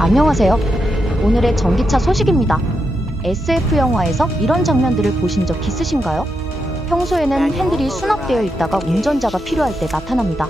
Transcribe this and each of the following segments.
안녕하세요. 오늘의 전기차 소식입니다. SF 영화에서 이런 장면들을 보신 적 있으신가요? 평소에는 핸들이 수납되어 있다가 운전자가 필요할 때 나타납니다.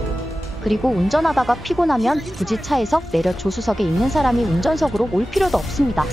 그리고 운전하다가 피곤하면 굳이 차에서 내려 조수석에 있는 사람이 운전석으로 올 필요도 없습니다.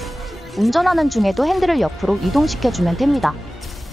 운전하는 중에도 핸들을 옆으로 이동시켜주면 됩니다.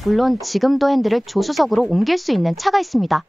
물론 지금도 핸들을 조수석으로 옮길 수 있는 차가 있습니다.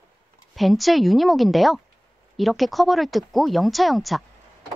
벤츠의 유니목인데요. 이렇게 커버를 뜯고 영차영차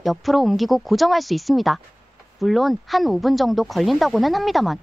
옆으로 옮기고 고정할 수 있습니다. 물론 한 5분 정도 걸린다고는 합니다만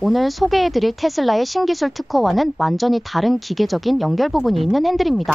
오늘 소개해드릴 테슬라의 신기술 특허와는 완전히 다른 기계적인 연결 부분이 있는 핸들입니다.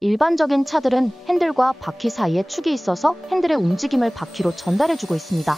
일반적인 차들은 핸들과 바퀴 사이에 축이 있어서 핸들의 움직임을 바퀴로 전달해주고 있습니다.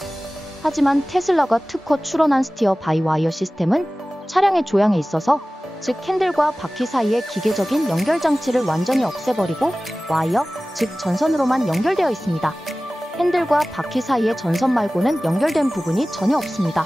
하지만 테슬라가 특허 출원한 steer by wire 시스템은 차량의 조향에 있어서 즉 핸들과 바퀴 사이의 기계적인 연결 장치를 완전히 없애버리고 와이어, 즉 전선으로만 연결되어 있습니다. 핸들과 바퀴 사이의 전선 말고는 연결된 부분이 전혀 없습니다.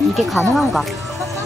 이게 가능한가?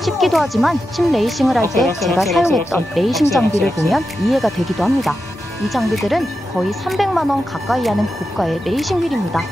싶기도 하지만 sim racing을 할 때 제가 사용했던 레이싱 장비를 보면 이해가 되기도 합니다. 이 장비들은 거의 300만원 가까이 하는 고가의 레이싱 휠입니다.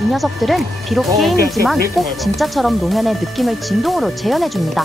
이 녀석들은 비록 게임이지만 꼭 진짜처럼 노면의 느낌을 진동으로 재현해줍니다.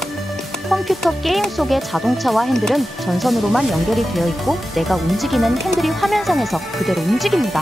컴퓨터 게임 속의 자동차와 핸들은 전선으로만 연결이 되어 있고 내가 움직이는 핸들이 화면상에서 그대로 움직입니다.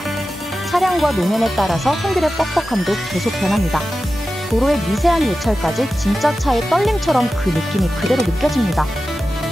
차량과 노면에 따라서 핸들의 뻑뻑함도 계속 변합니다. 도로의 미세한 요철까지 진짜 차의 떨림처럼 그 느낌이 그대로 느껴집니다.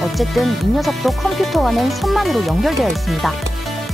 어쨌든 이 녀석도 컴퓨터와는 선만으로 연결되어 있습니다.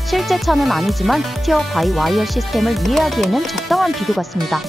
실제 차는 아니지만 steer by wire 시스템을 이해하기에는 적당한 비교 같습니다.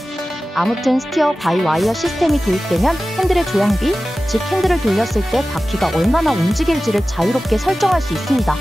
아무튼 steer by wire 시스템이 도입되면 핸들의 조향비, 즉 핸들을 돌렸을 때 바퀴가 얼마나 움직일지를 자유롭게 설정할 수 있습니다.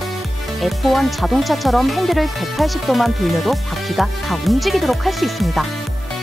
F1 자동차처럼 핸들을 180도만 돌려도 바퀴가 다 움직이도록 할 수 있습니다.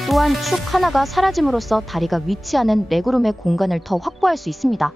또한 축 하나가 사라짐으로써 다리가 위치하는 legroom의 공간을 더 확보할 수 있습니다.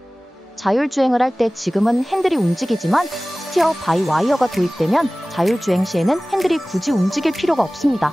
자율주행을 할 때 지금은 핸들이 움직이지만 steer by wire가 도입되면 자율주행 시에는 핸들이 굳이 움직일 필요가 없습니다.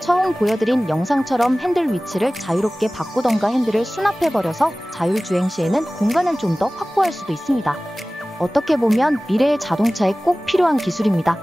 처음 보여드린 영상처럼 핸들 위치를 자유롭게 바꾸던가 핸들을 수납해버려서 자율주행 시에는 공간을 좀 더 확보할 수도 있습니다. 어떻게 보면 미래의 자동차에 꼭 필요한 기술입니다.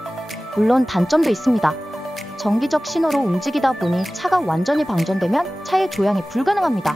물론 단점도 있습니다. 정기적 신호로 움직이다 보니 차가 완전히 방전되면 차의 조향이 불가능합니다.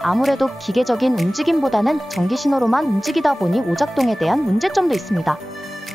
아무래도 기계적인 움직임보다는 전기 신호로만 움직이다 보니 오작동에 대한 문제점도 있습니다.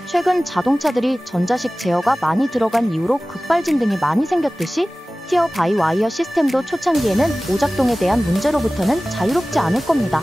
최근 자동차들이 전자식 제어가 많이 들어간 이후로 급발진 등이 많이 생겼듯이 steer by wire 시스템도 초창기에는 오작동에 대한 문제로부터는 자유롭지 않을 겁니다.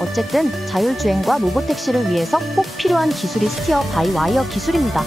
어쨌든 자율주행과 robotaxi를 위해서 꼭 필요한 기술이 steer by wire 기술입니다.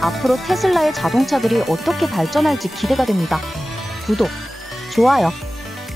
앞으로 테슬라의 자동차들이 어떻게 발전할지 기대가 됩니다. 구독, 좋아요,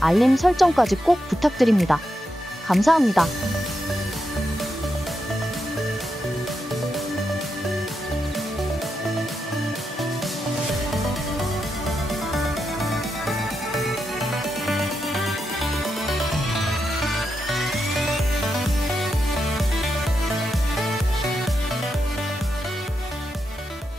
알림 설정까지 꼭 부탁드립니다. 감사합니다.